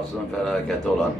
asrın felaketi olan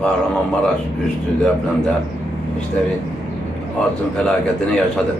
Kahramanmaraş üstü depremde işte bir asrın felaketini yaşadık.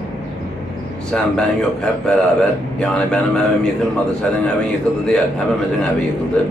Sen ben yok hep beraber yani benim evim yıkılmadı senin evin yıkıldı değil. Hepimizin evi yıkıldı.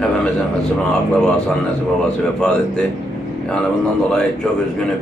Hepimizin kısmının akrabası, annesi, babası vefat etti. Yani bundan dolayı çok üzgünüm.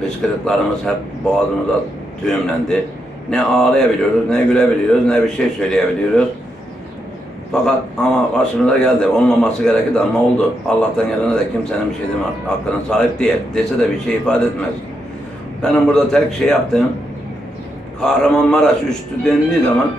Hıçkırıklarımız hep boğazımıza düğümlendi. Ne ağlayabiliyoruz, ne gülebiliyoruz, ne bir şey söyleyebiliyoruz. Fakat ama başımıza geldi. Olmaması gerekirdi ama oldu. Allah'tan gelene de kimsenin bir şey deme hakkına sahip değil. Dese de bir şey ifade etmez. Benim burada tek şey yaptığım Kahramanmaraş üstü denildiği zaman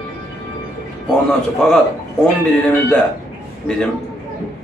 ondan sonra fakat 11 ilimizde bizim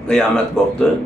kıyamet koptu.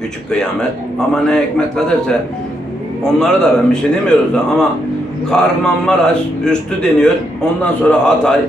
Küçük kıyamet. Ama ne hikmet kaderse onları da ben bir şey demiyoruz da ama Kahramanmaraş üstü deniyor. Ondan sonra Hatay,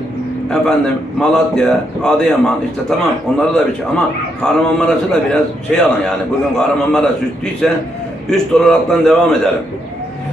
efendim Malatya, Adıyaman işte tamam onları da bir şey ama Kahramanmaraş'ı da biraz şey alın yani. Bugün Kahramanmaraş üstüyse üst olaraktan devam edelim.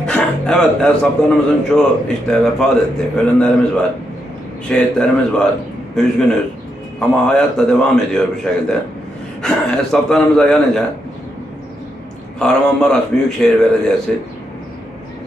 evet esnaflarımızın çoğu işte vefat etti. Ölenlerimiz var. Şehitlerimiz var. Üzgünüz. Ama hayat da devam ediyor bu şekilde. Esnaflarımıza gelince Kahramanmaraş Büyükşehir Belediyesi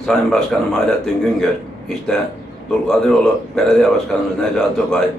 Sayın Başkanım Hayrettin Güngör, işte Dulkadiroğlu Belediye Başkanımız Necati Tokay,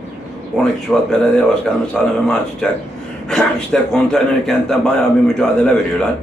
12 Şubat Belediye Başkanımız Salim Ömer Çiçek, işte konteyner kentte bayağı bir mücadele veriyorlar.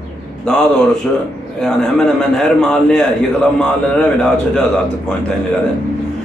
Daha doğrusu yani hemen hemen her mahalleye, yıkılan mahallelere bile açacağız artık konteynerleri.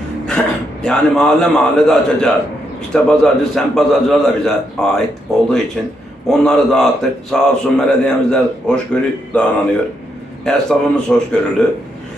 yani mahalle mahallede açacağız. İşte pazarcı, semt pazarcılar da bize ait olduğu için onları dağıttık. Sağ olsun belediyemizde hoşgörü davranıyor. Esnafımız hoşgörülü.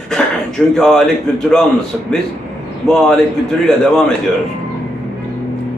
Çünkü aile kültürü almıştık biz. Bu aile kültürüyle devam ediyoruz.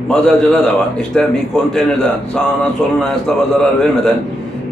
Pazarcılar da var. İşte bir konteynerde sağına soluna esnafa zarar vermeden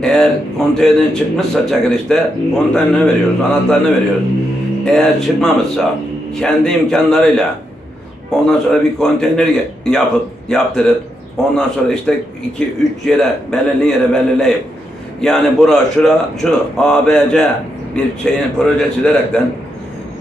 eğer konteyner çıkmışsa çekilişte konteynerini veriyoruz, anahtarını veriyoruz. Eğer çıkmamışsa kendi imkanlarıyla ondan sonra bir konteyner yapıp yaptırıp ondan sonra işte iki üç yere belirli yere belirleyip yani bura şura şu ABC bir şeyin proje çizerekten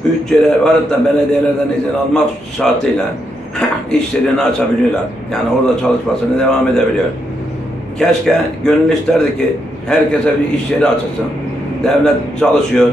üç yere varıp da belediyelerden izin almak şartıyla işlerini açabiliyorlar. Yani orada çalışmasını devam edebiliyor. Keşke gönül isterdi ki herkese bir iş yeri açılsın. Devlet çalışıyor.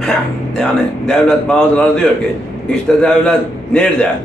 yani devlet bazıları diyor ki işte devlet nerede?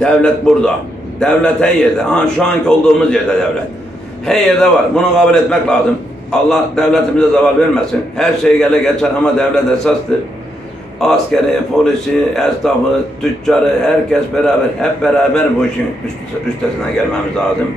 Devlet burada. Devlet her yerde. Ha şu anki olduğumuz yerde devlet. Her yerde var. Bunu kabul etmek lazım. Allah devletimize zaval vermesin. Her şey gele geçer ama devlet esastır. Askeri, polisi, esnafı, tüccarı, herkes beraber, hep beraber bu işin üst- üstesinden gelmemiz lazım.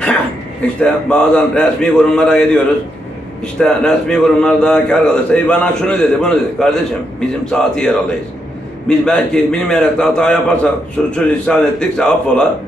işte bazen resmi kurumlara gidiyoruz. İşte resmi kurumlardaki arkadaşlar "Ey bana şunu dedi, bunu dedi. Kardeşim bizim saati yer alayız. Biz belki bilmeyerek de hata yaparsak, suçsuz ihsan ettikse affola.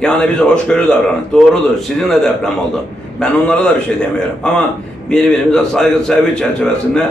Yani bize hoşgörü davranın. Doğrudur. Sizin de deprem oldu. Ben onlara da bir şey demiyorum. Ama birbirimize saygı, sevgi çerçevesinde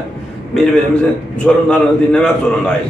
birbirimizin sorunlarını dinlemek zorundayız.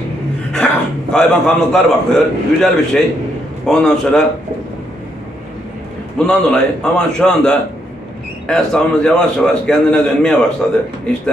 Kaymakamlıklar bakıyor. Güzel bir şey. Ondan sonra bundan dolayı ama şu anda esnafımız yavaş yavaş kendine dönmeye başladı. İşte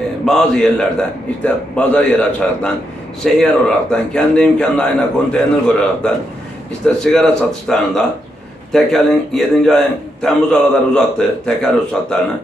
e, bazı yerlerde işte pazar yeri açaraktan, seyyar olaraktan, kendi imkanlarına konteyner kuraraktan işte sigara satışlarında tekelin 7. ayın Temmuz'a kadar uzattı tekel ruhsatlarını.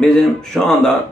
Bizim şu anda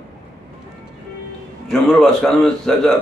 Cumhurbaşkanımız Recep,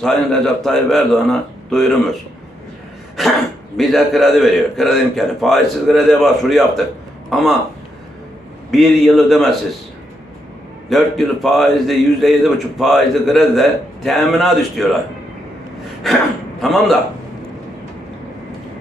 Sayın Recep Tayyip Erdoğan'a duyurumuz. Bize kredi veriyor. Kredi imkanı. Faizsiz krediye başvuru yaptık. Ama bir yıl ödemesiz. Dört yıl faizli, yüzde yedi buçuk faizli kredi de teminat istiyorlar. tamam da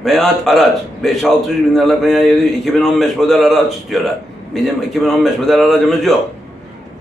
Veyahut araç 5-600 bin liralık veya 700, 2015 model araç istiyorlar. Bizim 2015 model aracımız yok.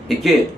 İki,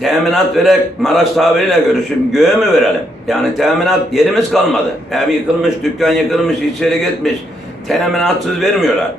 teminat vererek Maraş tabiriyle görüşüm göğe mi verelim? Yani teminat yerimiz kalmadı. Ev yıkılmış, dükkan yıkılmış, içeri gitmiş. Teminatsız vermiyorlar.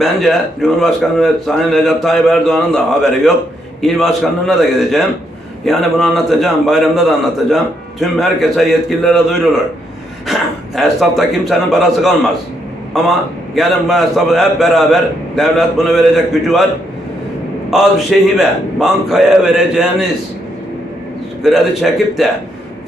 Bence Cumhurbaşkanı ve Sayın Recep Tayyip Erdoğan'ın da haberi yok. İl başkanlığına da gideceğim. Yani bunu anlatacağım, bayramda da anlatacağım. Tüm herkese yetkililere duyurulur. Esnafta kimsenin parası kalmaz. Ama gelin bu esnafı hep beraber devlet bunu verecek gücü var. Az bir şey hibe. Bankaya vereceğiniz kredi çekip de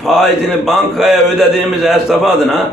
faizini bankaya ödediğimiz esnaf adına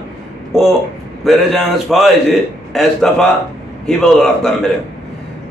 o vereceğiniz faizi esnafa hibe olaraktan verin.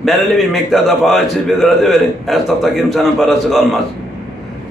belirli bir miktarda faizsiz bir kredi verin. Esnafta kimsenin parası kalmaz.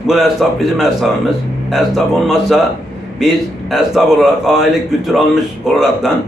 Bu esnaf bizim esnafımız. Esnaf olmazsa biz esnaf olarak ailelik kültür almış olaraktan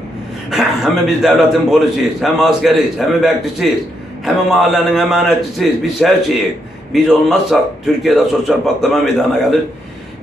hem biz devletin polisiyiz, hem askeriyiz, hem bekçisiyiz, hem mahallenin emanetçisiyiz. Biz her şeyiz. Biz olmazsak Türkiye'de sosyal patlama meydana gelir.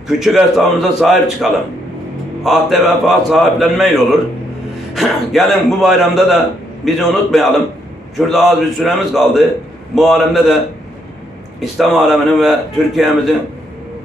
Küçük esnafımıza sahip çıkalım. Ahde vefa sahiplenmeyle olur. Gelin bu bayramda da bizi unutmayalım. Şurada az bir süremiz kaldı. Bu alemde de İslam aleminin ve Türkiye'mizin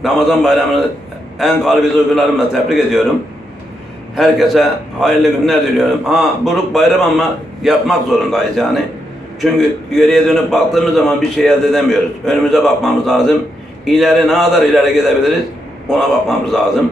Ramazan bayramını en kalbi duygularımla tebrik ediyorum. Herkese hayırlı günler diliyorum. Ha buruk bayram ama yapmak zorundayız yani. Çünkü geriye dönüp baktığımız zaman bir şey elde edemiyoruz. Önümüze bakmamız lazım. İleri ne kadar ileri gidebiliriz ona bakmamız lazım.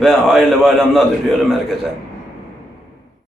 Ve hayırlı bayramlar diliyorum herkese.